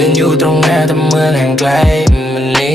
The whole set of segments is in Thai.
ืนอยู่ตรงหน้าตำเมืองแห่งไกลมันลี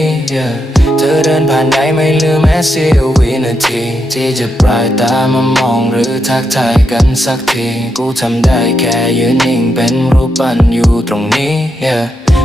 เธอเดินผ่านได้ไม่ลืมแม้เสี้ยววินาที ที่จะปลายตามามองหรือทักทายกันสักที กูทำได้แค่ยืนนิ่งเป็นรูปปั้นอยู่ตรงนี้ yeah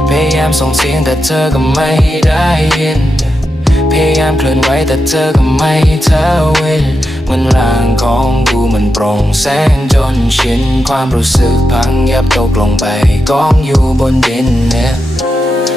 พยายามส่งเสียงแต่เธอก็ไม่ได้ยิน พยายามเคลื่อนไหวแต่เธอก็ไม่เธอวิน มือนร่างของกูมันโปร่งแสงจนชินความรู้สึกพังยับตกลงไปกองอยู่บนดินเนี่ย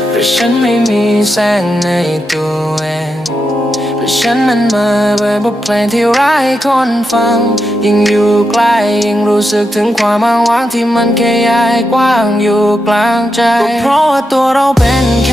เพราะฉันไม่มีแสงในตัวเองเพราะฉันนั้นมาเปิดบทเพลงที่ร้ายคนฟัง ยิ่งอยู่ใกล้ยิ่งรู้สึกถึงความอ้างว้างที่มันแค่ยายกว้างอยู่กลางใจก็เพราะว่าตัวเราเป็นแค่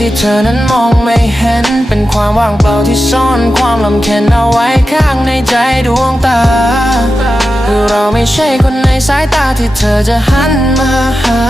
ที่เธอนั้นมองไม่เห็น เป็นความว่างเปล่าที่ซ่อนความลำเค็นเอาไว้ข้างในใจดวงตา คือเราไม่ใช่คนในสายตาที่เธอจะหันมาหา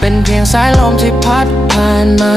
เป็นเพียงสายลมที่พัดผ่านมา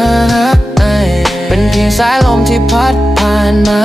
เป็นเพียงสายลมที่พัดผ่านมา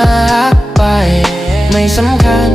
ไป ไม่สำคัญ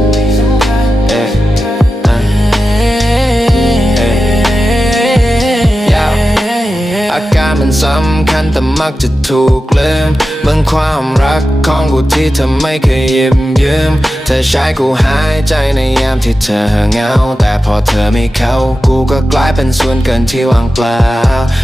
อาการมันสำคัญแต่มักจะถูกลืมเมื่อความรักของกูที่เธอไม่เคยยิ้มยืมเธอใช้กูหายใจในยามที่เธอเหงา แต่พอเธอไม่เข้า กูก็กลายเป็นส่วนเกินที่ว่างเปล่า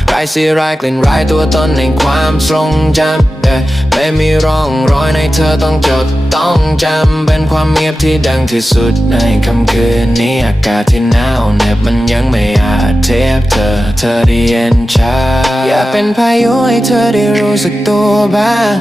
ไรสีรายกลิ่นรายตัวตนในความทรงจำไม่มีร่องรอยในเธอต้องจดต้องจำเป็นความเงียบที่ดังที่สุดในค่ำคืนนี้อากาศที่หนาวเหน็บมันยังไม่อาจเทียบเธอ เธอได้เย็นชาอย่าเป็นพายุให้เธอได้รู้สึกตัวบ้าง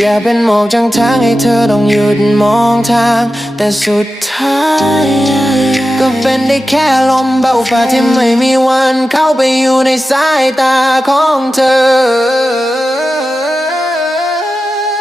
อย่าเป็นหมอกจางทางให้เธอต้องหยุดมองทาง แต่สุดท้าย ก็เป็นได้แค่ลมเบาฟ้าที่ไม่มีวันเข้าไปอยู่ในสายตาของเธอ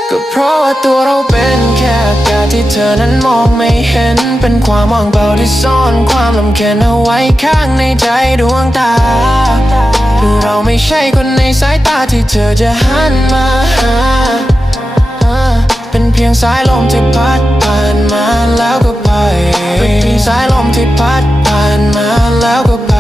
ก็เพราะว่าตัวเราเป็นแค่อากาศที่เธอนั้นมองไม่เห็น เป็นความว่างเปล่าที่ซ่อนความลำเค็นเอาไว้ข้างในใจดวงตา เราไม่ใช่คนในสายตาที่เธอจะหันมาหาเป็นเพียงสายลมที่พัดผ่านมาแล้วก็ไป เป็นเพียงสายลมที่พัดผ่านมาแล้วก็ไป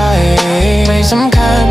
ไม่สำคัญ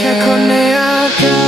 แค่คนในอากา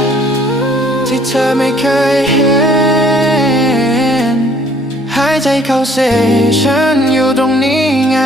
ศที่เธอไม่เคยเห็น ใจเขาเสียฉันอยู่ตรงนี้ไง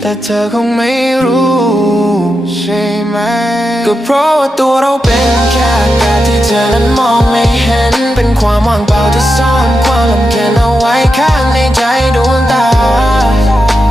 แต่เธอคงไม่รู้ใช่ไหม ก็เพราะว่าตัวเราเป็นแค่อากาศที่เธอนั้นมองไม่เห็น เป็นความว่างเปล่าที่ซ่อนความลำแค็นเอาไว้ข้างในใจดวงตา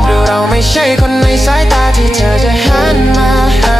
หรือเราไม่ใช่คนในสายตาที่เธอจะหันมาา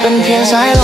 เป็นเพียงสายลม